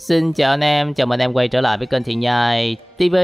Xin chào anh em, chào mừng anh em quay trở lại với kênh Thiện Nhai TV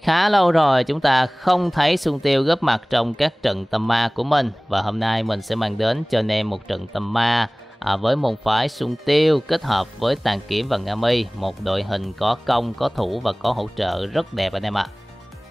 Khá lâu rồi chúng ta không thấy Xuân Tiêu góp mặt trong các trận tầm ma của mình. Và hôm nay mình sẽ mang đến cho anh em một trận tầm ma à, Với môn phái Xuân Tiêu kết hợp với Tàn Kiếm và Nga Mi Một đội hình có công, có thủ và có hỗ trợ rất đẹp anh em ạ.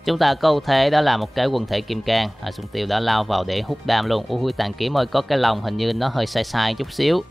Chúng ta câu thế đó là một cái quần thể kim cang. À, Xuân Tiêu đã lao vào để hút đam luôn. Ui Tàn Kiếm ơi có cái lòng hình như nó hơi sai sai chút xíu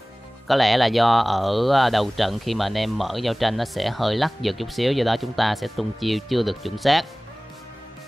có lẽ là do ở à, đầu trận khi mà anh em mở giao tranh nó sẽ hơi lắc giật chút xíu, do đó chúng ta sẽ tung chiêu chưa được chuẩn xác.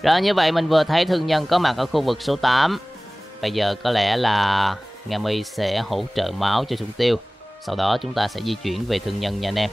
Rồi, như vậy mình vừa thấy thương nhân có mặt ở khu vực số 8 bây giờ có lẽ là Nga Mi sẽ hỗ trợ máu cho súng Tiêu. Sau đó chúng ta sẽ di chuyển về thương nhân nha anh em.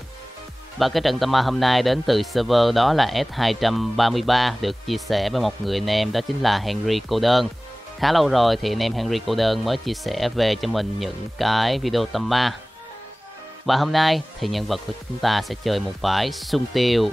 Và cái trận Tama hôm nay đến từ server đó là S233 được chia sẻ với một người anh em, đó chính là Henry Cô Đơn khá lâu rồi thì anh em Henry Cô Đơn mới chia sẻ về cho mình những cái video tầm ma. Và hôm nay thì nhân vật của chúng ta sẽ chơi một vải sung tiêu.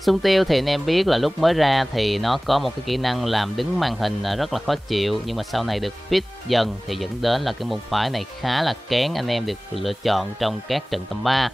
Sung tiêu thì anh em biết là lúc mới ra thì nó có một cái kỹ năng làm đứng màn hình rất là khó chịu. Nhưng mà sau này được fit dần thì dẫn đến là cái môn phái này khá là kén anh em được lựa chọn trong các trận tầm 3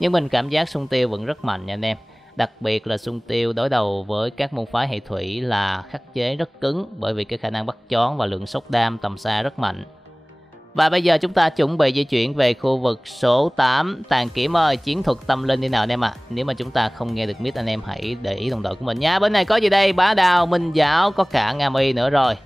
Nhưng mình cảm giác sung tiêu vẫn rất mạnh nha anh em. Đặc biệt là Xuân Tiêu đối đầu với các môn phái hệ thủy là khắc chế rất cứng bởi vì cái khả năng bắt chón và lượng sốc đam tầm xa rất mạnh. Và bây giờ chúng ta chuẩn bị di chuyển về khu vực số 8 Tàn kiếm ơi, chiến thuật tâm linh đi nào anh em ạ à. Nếu mà chúng ta không nghe được mít anh em hãy để ý đồng đội của mình nha Bên này có gì đây, bá đào, minh giáo, có cả Nga y nữa rồi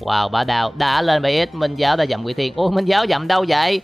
Wow, bá đào đã lên bài x minh giáo đã dậm quỷ thiên Ủa, minh giáo dậm đâu vậy?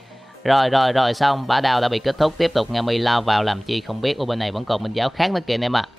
Rồi rồi rồi xong bả đào đã bị kết thúc? Tiếp tục Nga Mi lao vào làm chi không biết. Ở bên này vẫn còn minh giáo khác nữa kìa anh em ạ. À.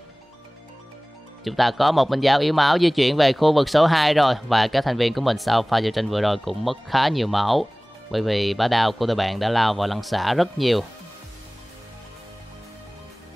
Chúng ta có một minh giáo yếu máu di chuyển về khu vực số 2 rồi. Và các thành viên của mình sau pha giao tranh vừa rồi cũng mất khá nhiều máu. Bởi vì bả đào, của tụi bạn đã lao vào lăng xả rất nhiều.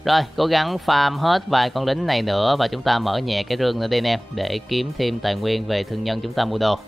Rồi cố gắng farm hết vài con lính này nữa Và chúng ta mở nhẹ cái rương nữa đi anh em Để kiếm thêm tài nguyên về thương nhân chúng ta mua đồ.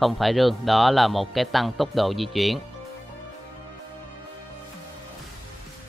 Không phải rương, đó là một cái tăng tốc độ di chuyển.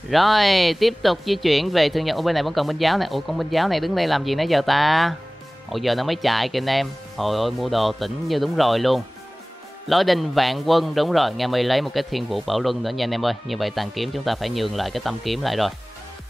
Rồi, tiếp tục di chuyển về thương nhân. Ở bên này vẫn còn binh giáo này. Ủa con binh giáo này đứng đây làm gì nãy giờ ta? Hồi giờ nó mới chạy kìa anh em. Hồi ôi mua đồ tỉnh như đúng rồi luôn. Lối đình vạn quân đúng rồi. Nghe mày lấy một cái thiên vụ bảo luân nữa nha anh em ơi. Như vậy tàn kiếm chúng ta phải nhường lại cái tâm kiếm lại rồi.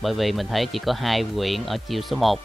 Bởi vì mình thấy chỉ có hai quyển ở chiều số 1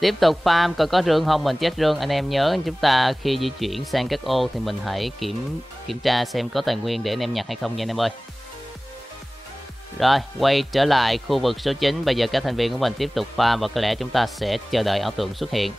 Tiếp tục farm coi có rương không mình chết rương anh em nhớ chúng ta khi di chuyển sang các ô thì mình hãy kiểm kiểm tra xem có tài nguyên để anh em nhặt hay không nha anh em ơi rồi, quay trở lại khu vực số 9 Bây giờ các thành viên của mình tiếp tục farm Và có lẽ chúng ta sẽ chờ đợi ảo tượng xuất hiện.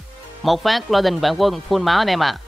Một phát lôi đình vạn quân full máu anh em ạ. À.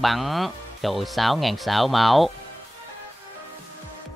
Bắn. Trời 6.600 máu.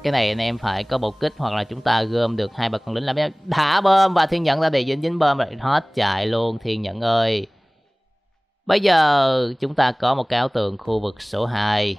Cái này anh em phải có bộ kích Hoặc là chúng ta gom được hai ba con lính làm Thả bơm và thiên nhận ra để dính dính bơm rồi. Hết chạy luôn thiên nhận ơi. Bây giờ chúng ta có một cái ảo tượng khu vực số 2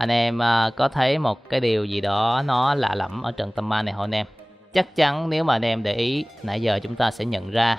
anh em à, có thấy một cái điều gì đó nó lạ lẫm ở trận tâm ma này không anh em? Chắc chắn nếu mà anh em để ý nãy giờ chúng ta sẽ nhận ra.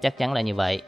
Chắc chắn là như vậy.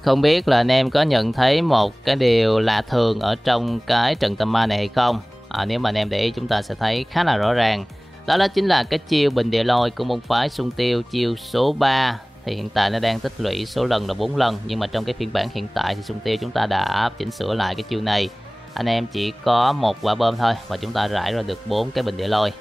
Không biết là anh em có nhận thấy một cái điều lạ thường ở trong cái trận tâm ma này hay không? À, nếu mà anh em để ý chúng ta sẽ thấy khá là rõ ràng. Đó đó chính là cái chiêu bình địa lôi của môn phái sung Tiêu chiêu số 3 thì hiện tại nó đang tích lũy số lần là 4 lần. Nhưng mà trong cái phiên bản hiện tại thì sung Tiêu chúng ta đã chỉnh sửa lại cái chiêu này. Anh em chỉ có một quả bơm thôi và chúng ta rải ra được bốn cái bình địa lôi.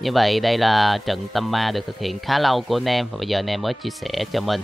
Như vậy đây là trận tâm ma được thực hiện khá lâu của anh em và bây giờ anh em mới chia sẻ cho mình.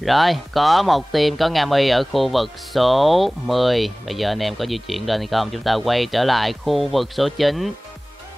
Rồi, có một team có Nga Mi ở khu vực số 10 Bây giờ anh em có di chuyển lên hay không? Chúng ta quay trở lại khu vực số 9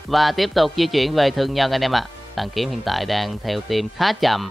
Và tiếp tục di chuyển về thương nhân anh em ạ. À. Tàn kiếm hiện tại đang theo team khá chậm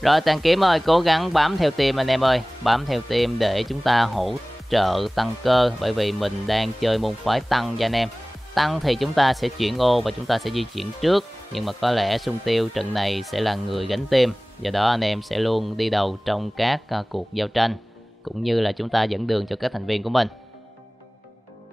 rồi tàn kiếm ơi, cố gắng bám theo team anh em ơi. Bám theo team để chúng ta hỗ trợ tăng cơ, Bởi vì mình đang chơi môn phái tăng cho anh em. Tăng thì chúng ta sẽ chuyển ô và chúng ta sẽ di chuyển trước, Nhưng mà có lẽ Sung Tiêu trận này sẽ là người gánh team. Do đó anh em sẽ luôn đi đầu trong các à, cuộc giao tranh, Cũng như là chúng ta dẫn đường cho các thành viên của mình.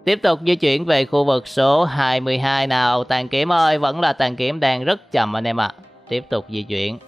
Tiếp tục di chuyển về khu vực số 22 nào. Tàn kiếm ơi, vẫn là tàn kiếm đang rất chậm anh em ạ. À. Tiếp tục di chuyển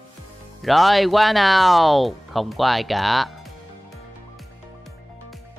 rồi, qua nào. Không có ai cả.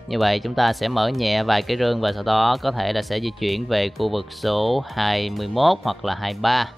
Như vậy chúng ta sẽ mở nhẹ vài cái rương Và sau đó có thể là sẽ di chuyển về khu vực số 21 hoặc là 23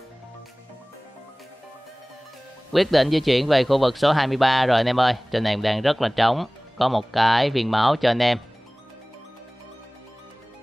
Quyết định di chuyển về khu vực số 23 rồi anh em ơi. Trên này đang rất là trống. Có một cái viên máu cho anh em.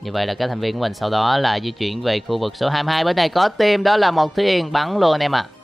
Như vậy là các thành viên của mình sau đó là di chuyển về khu vực số 22 bên này có tim đó là một thứ yên bắn luôn anh em ạ. à.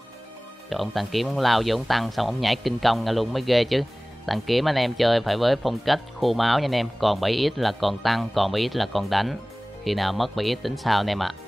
Trời ông tăng kiếm ông lao vô ông tăng xong ông nhảy kinh công ra luôn mới ghê chứ. Tăng kiếm anh em chơi phải với phong cách khô máu nha anh em. Còn 7x là còn tăng, còn 7x là còn đánh. Khi nào mất 7x tính sao anh em ạ? À.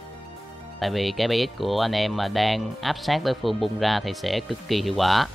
Tại vì cái 7x của anh em mà đang áp sát đối phương bung ra thì sẽ cực kỳ hiệu quả.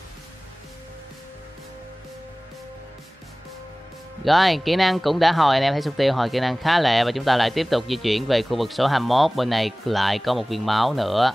Rồi, kỹ năng cũng đã hồi anh em thấy xúc tiêu hồi kỹ năng khá lẹ và chúng ta lại tiếp tục di chuyển về khu vực số 21 bên này lại có một viên máu nữa.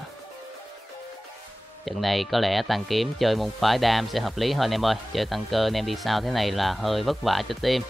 Trận này có lẽ tăng kiếm chơi môn phái đam sẽ hợp lý hơn anh em ơi. Chơi tăng cơ anh em đi sau thế này là hơi vất vả cho team.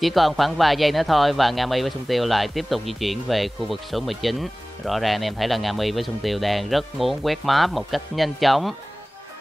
Chỉ còn khoảng vài giây nữa thôi và Nga Mi với Sung Tiêu lại tiếp tục di chuyển về khu vực số 19. Rõ ràng anh em thấy là Nga Mi với Sung Tiêu đang rất muốn quét map một cách nhanh chóng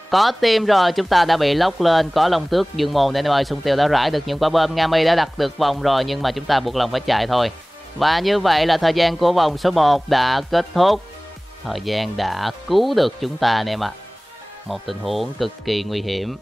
có tim rồi, chúng ta đã bị lóc lên, có lông tước dương môn em ơi, sung tiêu đã rải được những quả bơm nga mi đã đặt được vòng rồi nhưng mà chúng ta buộc lòng phải chạy thôi và như vậy là thời gian của vòng số 1 đã kết thúc thời gian đã cứu được chúng ta anh em ạ. Một tình huống cực kỳ nguy hiểm.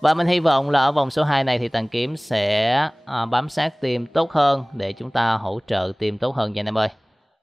Và mình hy vọng là ở vòng số 2 này thì tàn kiếm sẽ à, bám sát tim tốt hơn để chúng ta hỗ trợ tim tốt hơn nha anh em ơi.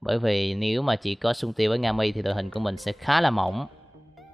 Bởi vì nếu mà chỉ có sung tiêu với nga mi thì đội hình của mình sẽ khá là mỏng.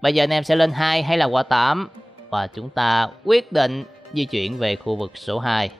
Bây giờ anh em sẽ lên 2 hay là qua 8 và chúng ta quyết định di chuyển về khu vực số 2.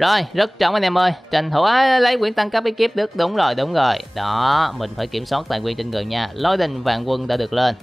Rồi, rất trọng anh em ơi. Tranh thủ Á lấy quyển tăng cấp bí kíp được. Đúng rồi, đúng rồi. Đó, mình phải kiểm soát tài nguyên trên người nha. Lôi đình vàng quân đã được lên.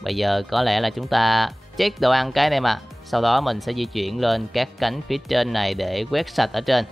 Bây giờ có lẽ là chúng ta check đồ ăn cái này mà. Sau đó mình sẽ di chuyển lên các cánh phía trên này để quét sạch ở trên.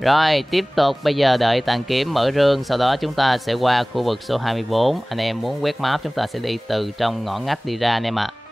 Rồi, tiếp tục, bây giờ đợi tàn kiếm mở rương, Sau đó chúng ta sẽ qua khu vực số 24 Anh em muốn quét map, chúng ta sẽ đi từ trong ngõ ngách đi ra anh em ạ. À.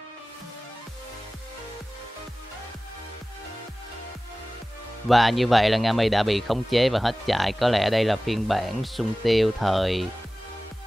Và như vậy là Nga Mi đã bị khống chế và hết chạy. Có lẽ đây là phiên bản sung tiêu thời.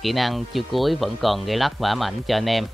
Kỹ năng chiêu cuối vẫn còn gây lắc và ám ảnh cho anh em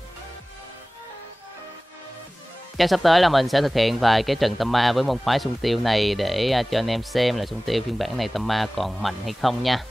chắc sắp tới là mình sẽ thực hiện vài cái trận tâm ma với môn phái sung tiêu này để à, cho anh em xem là sung tiêu phiên bản này tâm ma còn mạnh hay không nha.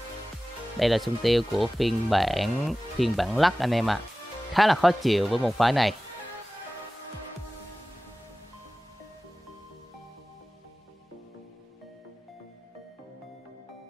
Đây là sung tiêu của phiên bản phiên bản lắc anh em ạ. À. khá là khó chịu với môn phái này.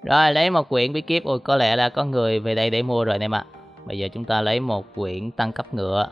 Rồi, lấy một quyển bí kíp. Ôi, có lẽ là có người về đây để mua rồi anh em ạ. Bây giờ chúng ta lấy một quyển tăng cấp ngựa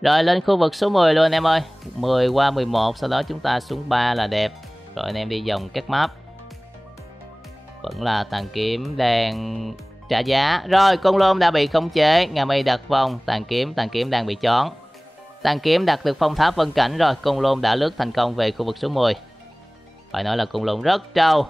rồi, lên khu vực số 10 luôn, em ơi. 10 qua 11 sau đó chúng ta xuống 3 là đẹp. Rồi, anh em đi vòng các map. Vẫn là tàn kiếm đang trả giá. Rồi, con lôm đã bị khống chế. Ngà mây đặt vòng, tàn kiếm tàn kiếm đang bị chón. Tàn kiếm đặt được phong tháp vân cảnh rồi Cung lôm đã lướt thành công về khu vực số 10 Phải nói là cung lôm rất trâu.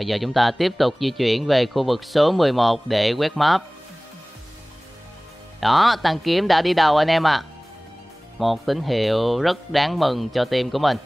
Bây giờ chúng ta tiếp tục di chuyển về khu vực số 11 để quét map. Đó, tăng kiếm đã đi đầu anh em ạ. À. Một tín hiệu rất đáng mừng cho team của mình.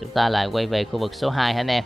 Chúng ta lại quay về khu vực số 2 hả anh em.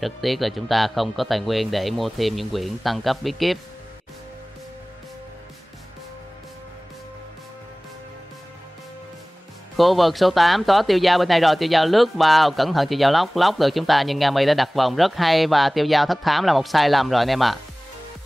Rất tiếc là chúng ta không có tài nguyên để mua thêm những quyển tăng cấp bí kíp. Khu vực số 8 có tiêu dao bên này rồi, tiêu dao lướt vào, cẩn thận tiêu dao lóc, lóc được chúng ta nhưng Nga Mi đã đặt vòng rất hay và tiêu dao thất thám là một sai lầm rồi anh em ạ. À.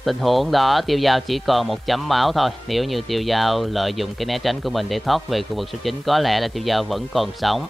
Tình huống đó tiêu dao chỉ còn một chấm máu thôi, nếu như tiêu dao lợi dụng cái né tránh của mình để thoát về khu vực số 9 có lẽ là tiêu dao vẫn còn sống.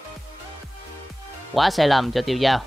Quá sai lầm cho tiêu dao.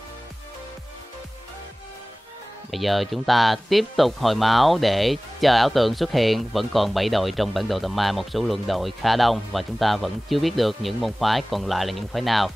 Bây giờ chúng ta tiếp tục hồi máu để chờ ảo tượng xuất hiện. Vẫn còn 7 đội trong bản đồ tầm ma một số lượng đội khá đông Và chúng ta vẫn chưa biết được những môn phái còn lại là những phái nào.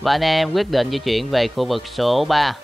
Và anh em quyết định di chuyển về khu vực số 3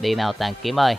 Đi nào tàn kiếm ơi.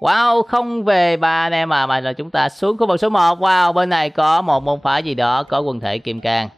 Wow, không về ba anh em à, mà là chúng ta xuống khu vực số 1 Wow, bên này có một môn phái gì đó, có quần thể kim cang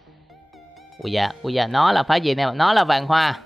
ui da ui da, nó là phái gì nè? Nó là vàng hoa.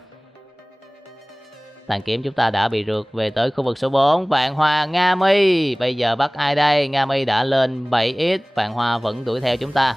Tàn kiếm chúng ta đã bị rượt về tới khu vực số 4 vàng hoa nga mi. Bây giờ bắt ai đây? Nga mi đã lên 7x vàng hoa vẫn đuổi theo chúng ta.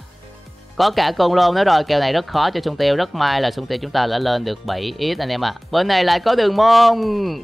Có cả côn lôn nữa rồi. Kèo này rất khó cho sung tiêu. Rất may là sung tiêu chúng ta đã lên được 7x anh em ạ. À. bên này lại có đường môn.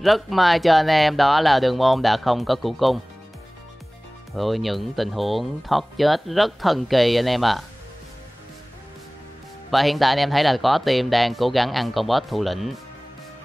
Rất may cho anh em. Đó là đường môn đã không có củ cung. Ôi, những tình huống thoát chết rất thần kỳ, anh em ạ. à. Và hiện tại anh em thấy là có team đang cố gắng ăn con boss thủ lĩnh.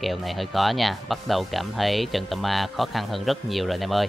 Kèo này hơi khó nha Bắt đầu cảm thấy trận tầm ma khó khăn hơn rất nhiều rồi anh em ơi.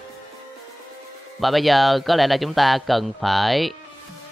Và bây giờ có lẽ là chúng ta cần phải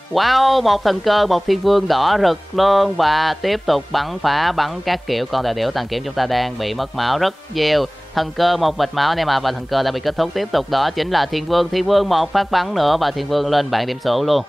Wow, một thần cơ, một thiên vương đỏ rực luôn Và tiếp tục bắn phá, bắn các kiểu. Con đại điểu tàn kiếm chúng ta đang bị mất máu rất nhiều. Thần cơ một vệt máu anh em à Và thần cơ đã bị kết thúc. Tiếp tục đó chính là thiên vương. Thiên vương một phát bắn nữa và thiên vương lên bảng điểm số luôn.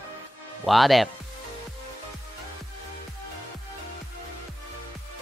Quá đẹp.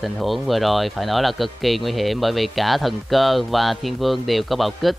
Tình huống vừa rồi. Phải nói là cực kỳ nguy hiểm bởi vì cả thần cơ và thiên vương đều có bạo kích.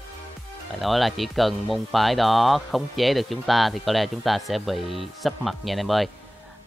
Phải nói là chỉ cần môn phái đó khống chế được chúng ta thì có lẽ chúng ta sẽ bị sắp mặt nha anh em ơi.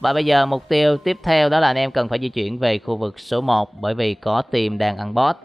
Và bây giờ mục tiêu tiếp theo đó là anh em cần phải di chuyển về khu vực số 1 bởi vì có tìm đang ăn boss.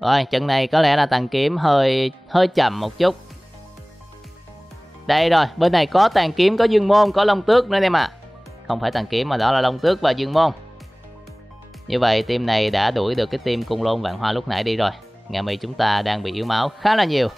Rồi, trận này có lẽ là tàn kiếm hơi hơi chậm một chút đây rồi, bên này có tàn kiếm, có dương môn, có long tước nữa em ạ. À. Không phải tàn kiếm mà đó là long tước và dương môn. Như vậy team này đã đuổi được cái team cung lôn vạn hoa lúc nãy đi rồi. Ngà mì chúng ta đang bị yếu máu khá là nhiều.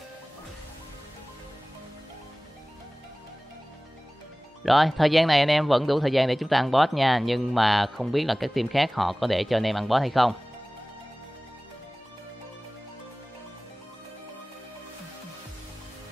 Rồi, thời gian này anh em vẫn đủ thời gian để chúng ta ăn boss nha. Nhưng mà không biết là các team khác họ có để cho anh em ăn boss hay không.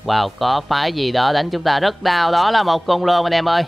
Wow, có phái gì đó đánh chúng ta rất đau. Đó là một con lô anh em ơi.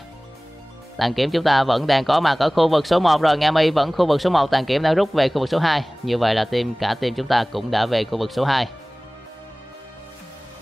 Tàn kiểm chúng ta vẫn đang có mặt ở khu vực số 1 rồi Nga Mi vẫn khu vực số 1 Tàn kiểm đang rút về khu vực số 2 Như vậy là team cả team chúng ta cũng đã về khu vực số 2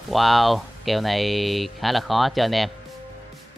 Wow Kèo này khá là khó cho anh em.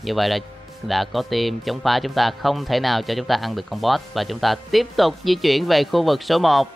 Như vậy là đã có team chống phá chúng ta không thể nào cho chúng ta ăn được con boss Và chúng ta tiếp tục di chuyển về khu vực số 1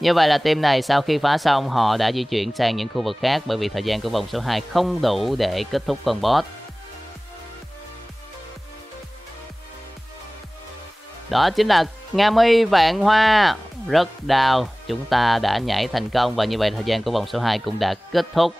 như vậy là team này sau khi phá xong họ đã di chuyển sang những khu vực khác bởi vì thời gian của vòng số 2 không đủ để kết thúc con boss. Đó chính là Nga Mi Vạn Hoa. Rất đau. Chúng ta đã nhảy thành công và như vậy thời gian của vòng số 2 cũng đã kết thúc.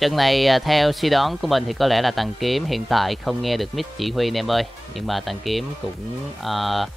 Trận này à, theo suy đoán của mình thì có lẽ là Tàng Kiếm hiện tại không nghe được miss chỉ huy anh em ơi. Nhưng mà Tàng Kiếm cũng uh,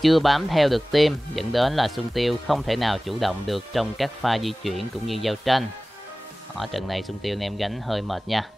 chưa bám theo được tim dẫn đến là Xuân Tiêu không thể nào chủ động được trong các pha di chuyển cũng như giao tranh. Ở trận này Xuân Tiêu anh em gánh hơi mệt nha.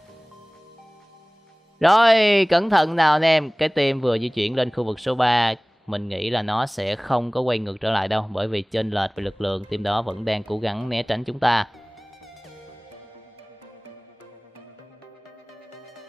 Rồi, cẩn thận nào anh em, cái team vừa di chuyển lên khu vực số 3 mình nghĩ là nó sẽ không có quay ngược trở lại đâu bởi vì trên lệch về lực lượng team đó vẫn đang cố gắng né tránh chúng ta.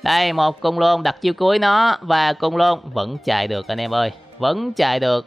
Đây, một cung lôn đặt chiêu cuối nó và cung lôn vẫn chạy được anh em ơi vẫn chạy được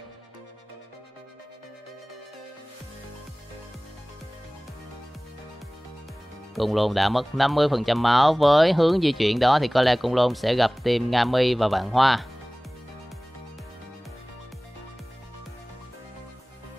Cung Lôn đã mất 50% máu với hướng di chuyển đó thì có lẽ Cung Lôn sẽ gặp team Nga Mi và Vạn Hoa.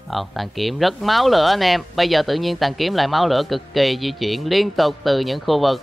Ồ, tàn kiếm rất máu lửa anh em. Bây giờ tự nhiên tàn kiếm lại máu lửa cực kỳ di chuyển liên tục từ những khu vực.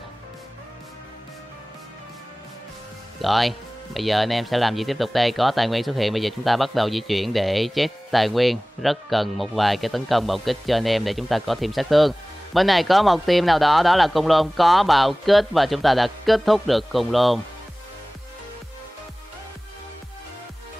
Rồi, Bây giờ anh em sẽ làm gì tiếp tục đây? Có tài nguyên xuất hiện, bây giờ chúng ta bắt đầu di chuyển để chết tài nguyên. Rất cần một vài cái tấn công bạo kích cho anh em để chúng ta có thêm sát thương. Bên này có một team nào đó, đó là cung lôn có bạo kích và chúng ta đã kết thúc được cung lôn.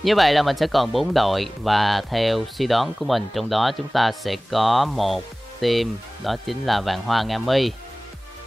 Như vậy là mình sẽ còn 4 đội và theo suy đoán của mình trong đó chúng ta sẽ có một team đó chính là Vàng Hoa Nga Mi.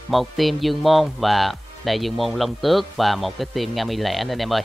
Một team Dương Môn và đại dương môn, long tước và một cái team nga mi lẻ nên em ơi.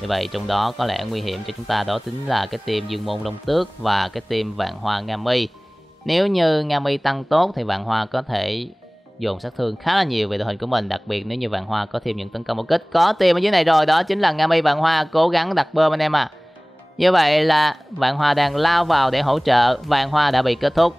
Như vậy trong đó có lẽ nguy hiểm cho chúng ta đó chính là cái team dương môn, long tước và cái team vạn hoa nga mi. Nếu như nga mi tăng tốt thì vạn hoa có thể dồn sát thương khá là nhiều về đội hình của mình, đặc biệt nếu như vạn hoa có thêm những tấn công một kích. Có team ở dưới này rồi, đó chính là nga mi. Vạn hoa cố gắng đặt bơm anh em à như vậy là vạn hoa đang lao vào để hỗ trợ. Vạn hoa đã bị kết thúc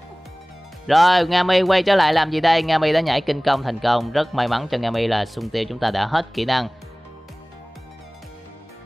rồi, Nga Mi quay trở lại làm gì đây? Nga Mi đã nhảy kinh công thành công. Rất may mắn cho Nga Mi là xung Tiêu chúng ta đã hết kỹ năng.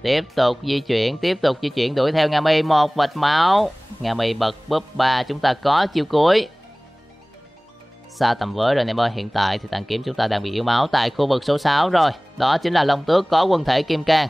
Tiếp tục di chuyển, tiếp tục di chuyển đuổi theo Nga Mi một vệt máu. Nga Mi bật búp ba chúng ta có chiêu cuối. Xa tầm với rồi anh em ơi, hiện tại thì tàn kiếm chúng ta đang bị yếu máu tại khu vực số 6 rồi. Đó chính là Long Tước có quân thể Kim Cang.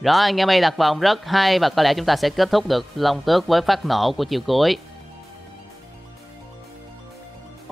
Rồi, Nga Mi đặt vòng rất hay và có lẽ chúng ta sẽ kết thúc được Long Tước với phát nổ của chiêu cuối.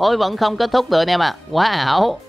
Ôi vẫn không kết thúc được anh em ạ. À. Quá ảo.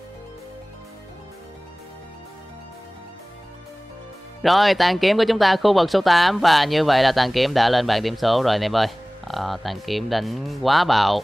Rồi tàn kiếm của chúng ta khu vực số 8 Và như vậy là tàn kiếm đã lên bảng điểm số rồi anh em ơi. Ờ, à, Tàn kiếm đánh quá bạo.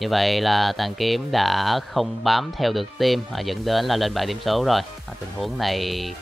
Như vậy là tàn kiếm đã không bám theo được team à, dẫn đến là lên bảng điểm số rồi. À, Tình huống này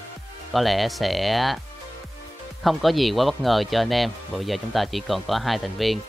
có lẽ sẽ không có gì quá bất ngờ cho anh em. Và bây giờ chúng ta chỉ còn có hai thành viên.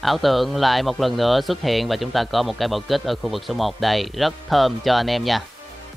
Ảo tượng lại một lần nữa xuất hiện và chúng ta có một cái bộ kích ở khu vực số 1 đây. Rất thơm cho anh em nha.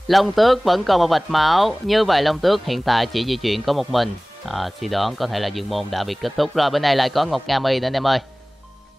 Long tước vẫn còn một vạch máu. Như vậy Long tước hiện tại chỉ di chuyển có một mình. À, Suy đoán có thể là dương môn đã bị kết thúc. Rồi Bên này lại có Ngọc Nga Mi nữa anh em ơi.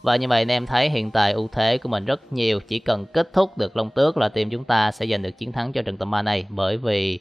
Và như vậy anh em thấy hiện tại ưu thế của mình rất nhiều Chỉ cần kết thúc được Long tước là team chúng ta sẽ giành được chiến thắng cho trận tầm ma này Bởi vì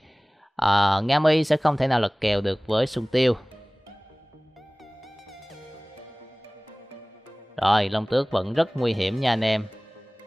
à, Nga Mi sẽ không thể nào lật kèo được với Xuân Tiêu Rồi, Long Tước vẫn rất nguy hiểm nha anh em.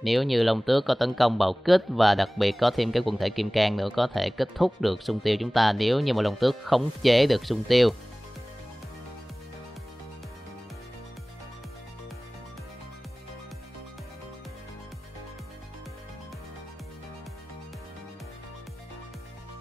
Nếu như Long Tước có tấn công bạo kích và đặc biệt có thêm cái quần thể kim cang nữa có thể kết thúc được xung tiêu chúng ta nếu như mà Long Tước khống chế được xung tiêu.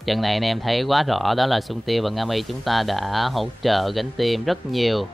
Trận này anh em thấy quá rõ, đó là sung Tiêu và Ngami chúng ta đã hỗ trợ gánh tim rất nhiều.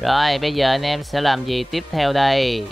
Rồi, bây giờ anh em sẽ làm gì tiếp theo đây?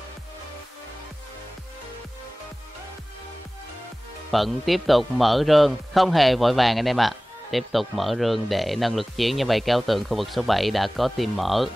Vẫn tiếp tục mở rương. Không hề vội vàng anh em ạ. À. Tiếp tục mở rương để nâng lực chiến Như vậy cao tượng khu vực số 7 đã có tìm mở.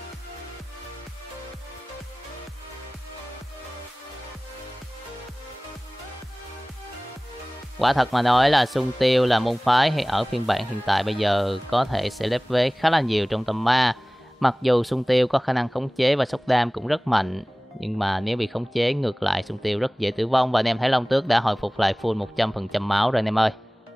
Quả thật mà nói là sung Tiêu là môn phái hay ở phiên bản hiện tại bây giờ có thể sẽ lép vế khá là nhiều trong tầm ma. Mặc dù sung Tiêu có khả năng khống chế và sốc đam cũng rất mạnh nhưng mà nếu bị khống chế ngược lại Xuân Tiêu rất dễ tử vong Và anh em thấy Long Tước đã hồi phục lại full 100% máu rồi anh em ơi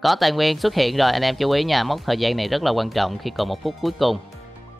Có tài nguyên xuất hiện rồi anh em chú ý nha Mốc thời gian này rất là quan trọng khi còn một phút cuối cùng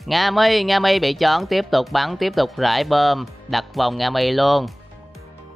Nga Mi, Nga Mi bị chọn tiếp tục bắn, tiếp tục rải bơm Đặt vòng Nga Mi luôn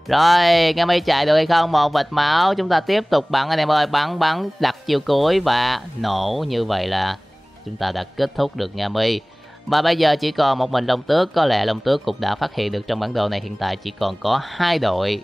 rồi, Nga Mi chạy được hay không? Một vệt máu, chúng ta tiếp tục bắn anh em ơi, bắn bắn đặt chiêu cuối và nổ như vậy là chúng ta đã kết thúc được Nga Mi. Và bây giờ chỉ còn một mình Long Tước, có lẽ Long Tước cũng đã phát hiện được trong bản đồ này hiện tại chỉ còn có hai đội.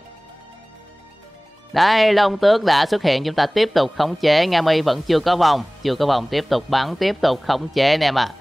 Đây, Long Tước đã xuất hiện, chúng ta tiếp tục khống chế, Nga Mi vẫn chưa có vòng, chưa có vòng tiếp tục bắn, tiếp tục khống chế anh em ạ. À.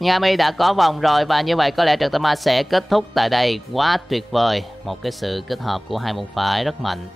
Nga Mi đã có vòng rồi và như vậy có lẽ trận Tama sẽ kết thúc tại đây. Quá tuyệt vời, một cái sự kết hợp của hai môn phái rất mạnh.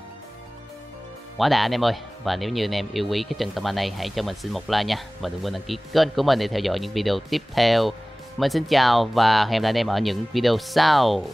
Quá đã anh em ơi Và nếu như anh em yêu quý cái trận tâm này Hãy cho mình xin một like nha Và đừng quên đăng ký kênh của mình để theo dõi những video tiếp theo mình xin chào và hẹn gặp lại anh em ở những video sau.